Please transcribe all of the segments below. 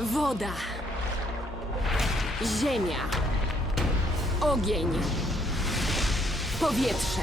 Woda. Ziemia. Ogień. Powietrze.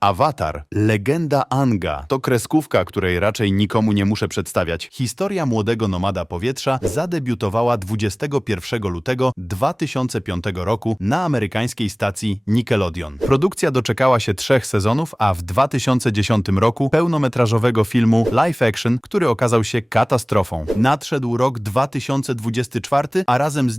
Awatar, legenda Anga, to kreskówka, której raczej nikomu nie muszę przedstawiać. Historia młodego nomada powietrza zadebiutowała 21 lutego 2005 roku na amerykańskiej stacji Nickelodeon. Produkcja doczekała się trzech sezonów, a w 2010 roku pełnometrażowego filmu live action, który okazał się katastrofą. Nadszedł rok 2024, a razem z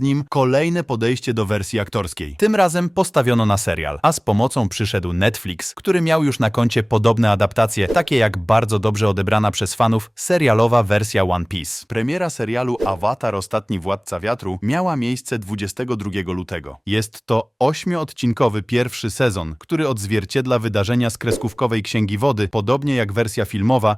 nim kolejne podejście do wersji aktorskiej. Tym razem postawiono na serial, a z pomocą przyszedł Netflix, który miał już na koncie podobne adaptacje, takie jak bardzo dobrze odebrana przez fanów serialowa wersja One Piece. Premiera serialu Avatar Ostatni Władca Wiatru miała miejsce 22 lutego. Jest to ośmioodcinkowy pierwszy sezon, który odzwierciedla wydarzenia z kreskówkowej Księgi Wody, podobnie jak wersja filmowa,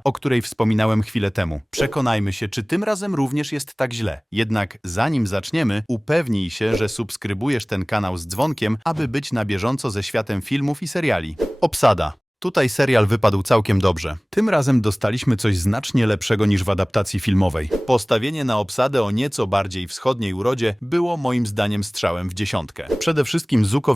o której wspominałem chwilę temu. Przekonajmy się, czy tym razem również jest tak źle. Jednak zanim zaczniemy, upewnij się, że subskrybujesz ten kanał z dzwonkiem, aby być na bieżąco ze światem filmów i seriali. Obsada. Tutaj serial wypadł całkiem dobrze. Tym razem dostaliśmy coś znacznie lepszego niż w adaptacji filmowej. Postawienie na obsadę o nieco bardziej wschodniej urodzie było moim zdaniem strzałem w dziesiątkę. Przede wszystkim Zuko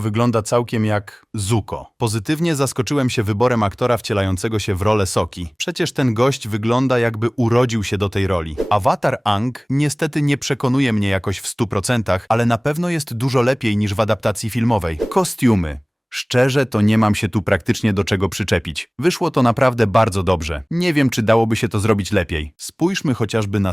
wygląda całkiem jak Zuko. Pozytywnie zaskoczyłem się wyborem aktora wcielającego się w rolę Soki. Przecież ten gość wygląda jakby urodził się do tej roli. Avatar Ang niestety nie przekonuje mnie jakoś w 100%, ale na pewno jest dużo lepiej niż w adaptacji filmowej. Kostiumy. Szczerze, to nie mam się tu praktycznie do czego przyczepić. Wyszło to naprawdę bardzo dobrze. Nie wiem, czy dałoby się to zrobić lepiej. Spójrzmy chociażby na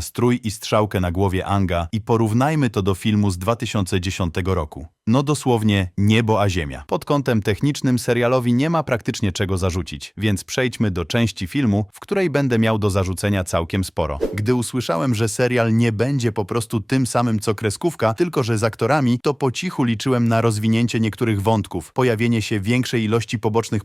strój i strzałkę na głowie Anga i porównajmy to do filmu z 2010 roku. No dosłownie niebo a ziemia. Pod kątem technicznym serialowi nie ma praktycznie czego zarzucić, więc przejdźmy do części filmu, w której będę miał do zarzucenia całkiem sporo. Gdy usłyszałem, że serial nie będzie po prostu tym samym co kreskówka, tylko że z aktorami, to po cichu liczyłem na rozwinięcie niektórych wątków, pojawienie się większej ilości pobocznych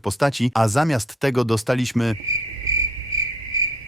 postaci, a zamiast tego dostaliśmy...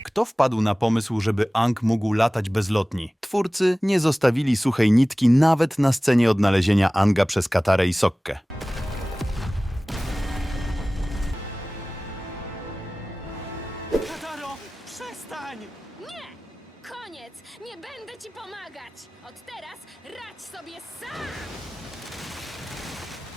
Kto wpadł na pomysł, żeby Ang mógł latać bez lotni? Twórcy nie zostawili suchej nitki nawet na scenie odnalezienia Anga przez Katarę i Sokkę. Kataro, przestań! Nie! Koniec! Nie będę ci pomagać! Od teraz radź sobie sam!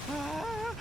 Ah!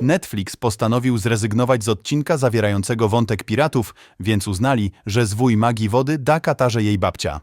Netflix postanowił zrezygnować z odcinka zawierającego wątek piratów, więc uznali, że zwój magii wody da Katarze jej babcia.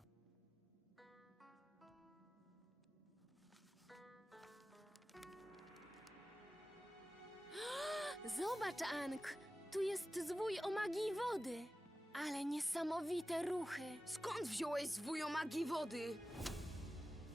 Zobacz, Ank! Tu jest zwój o magii wody. Ale niesamowite ruchy. Skąd wziąłeś zwój o magii wody?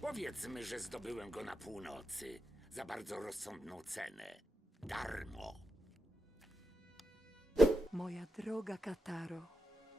Powiedzmy, że zdobyłem go na północy za bardzo rozsądną cenę. Darmo. Moja droga Kataro,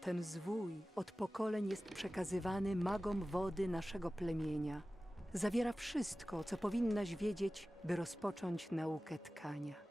ten zwój od pokoleń jest przekazywany magom wody naszego plemienia. Zawiera wszystko, co powinnaś wiedzieć, by rozpocząć naukę tkania.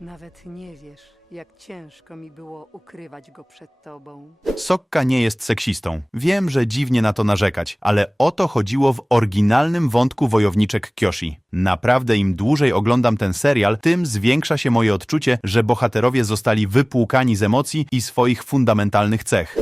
Nawet nie wiesz, jak ciężko mi było ukrywać go przed tobą. Sokka nie jest seksistą. Wiem, że dziwnie na to narzekać, ale o to chodziło w oryginalnym wątku wojowniczek Kyoshi. Naprawdę im dłużej oglądam ten serial, tym zwiększa się moje odczucie, że bohaterowie zostali wypłukani z emocji i swoich fundamentalnych cech.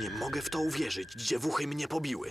Nie mogę w to uwierzyć, dziewuchy mnie pobiły.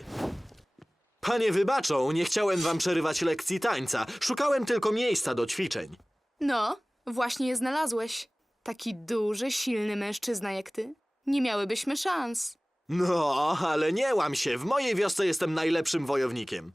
Panie wybaczą, nie chciałem wam przerywać lekcji tańca. Szukałem tylko miejsca do ćwiczeń. No, właśnie je znalazłeś. Taki duży, silny mężczyzna jak ty. Nie miałybyśmy szans. No, ale nie łam się, w mojej wiosce jestem najlepszym wojownikiem.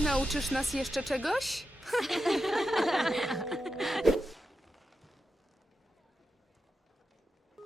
Nauczysz nas jeszcze czegoś?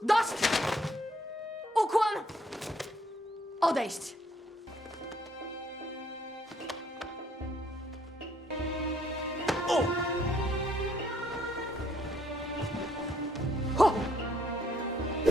Dość! Ukłon! Odejść!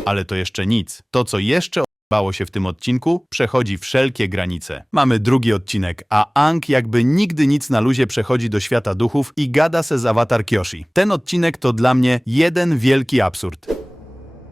Ale to jeszcze nic. To, co jeszcze bało się w tym odcinku, przechodzi wszelkie granice. Mamy drugi odcinek, a Ang jakby nigdy nic na luzie przechodzi do świata duchów i gada se z awatar Kyoshi. Ten odcinek to dla mnie jeden wielki absurd.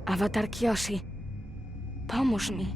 Awatar Kyoshi, pomóż mi.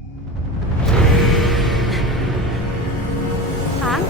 Ang?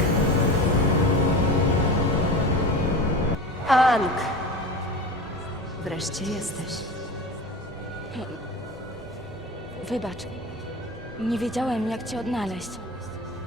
Ang! Wreszcie jesteś. Wybacz. Nie wiedziałem, jak cię odnaleźć.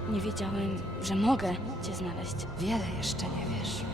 Nie wiedziałem, że mogę cię znaleźć. Wiele jeszcze nie wiesz.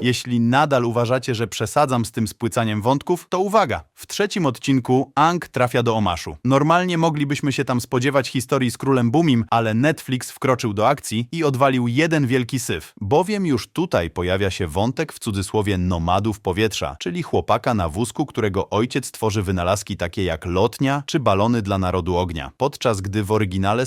Jeśli nadal uważacie, że przesadzam z tym spłycaniem wątków, to uwaga! W trzecim odcinku Ang trafia do Omaszu. Normalnie moglibyśmy się tam spodziewać historii z królem Bumim, ale Netflix wkroczył do akcji i odwalił jeden wielki syf. Bowiem już tutaj pojawia się wątek w cudzysłowie nomadów powietrza, czyli chłopaka na wózku, którego ojciec tworzy wynalazki takie jak lotnia czy balony dla narodu ognia. Podczas gdy w oryginale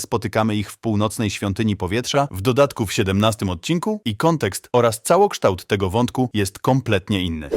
spotykamy ich w północnej świątyni powietrza, w dodatku w 17 odcinku i kontekst oraz całokształt tego wątku jest kompletnie inny.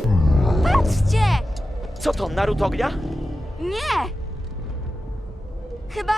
Patrzcie! Co to, naród ognia? Nie! Chyba...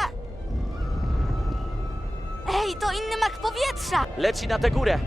Ej, to inny mak powietrza! Leci na tę górę.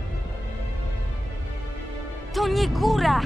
To nie góra!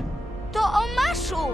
To Omaszu!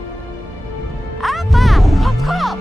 Apa! Hop, hop!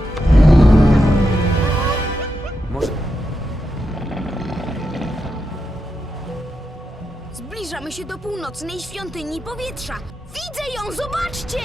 Może... Zbliżamy się do północnej świątyni powietrza. Widzę ją, zobaczcie!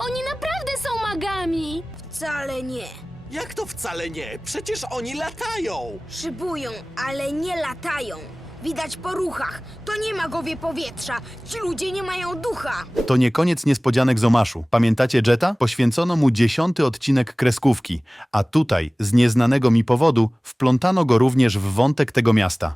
Oni naprawdę są magami! Wcale nie. Jak to wcale nie? Przecież oni latają! Szybują, ale nie latają. Widać po ruchach. To nie magowie powietrza. Ci ludzie nie mają ducha. To nie koniec niespodzianek z Omaszu. Pamiętacie Jetta? Poświęcono mu dziesiąty odcinek kreskówki, a tutaj, z nieznanego mi powodu, wplątano go również w wątek tego miasta.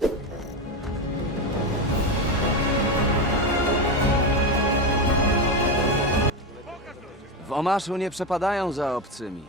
W Omaszu nie przepadają za obcymi.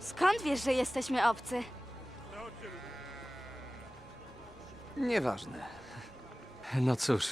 Skąd wiesz, że jesteśmy obcy? Nieważne. No cóż.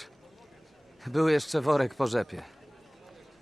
Był jeszcze worek po rzepie.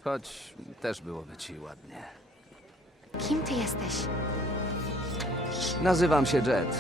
Choć też byłoby ci ładnie. Kim ty jesteś? Nazywam się Jet.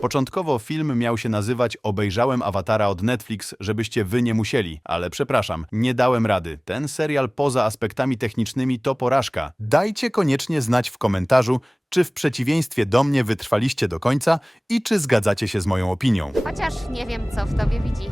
Początkowo film miał się nazywać Obejrzałem awatara od Netflix, żebyście wy nie musieli, ale przepraszam, nie dałem rady. Ten serial poza aspektami technicznymi to porażka. Dajcie koniecznie znać w komentarzu, czy w przeciwieństwie do mnie wytrwaliście do końca i czy zgadzacie się z moją opinią. Chociaż nie wiem, co w tobie widzi.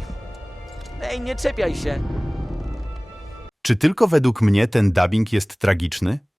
Ej, nie czepiaj się! Czy tylko według mnie ten dubbing jest tragiczny?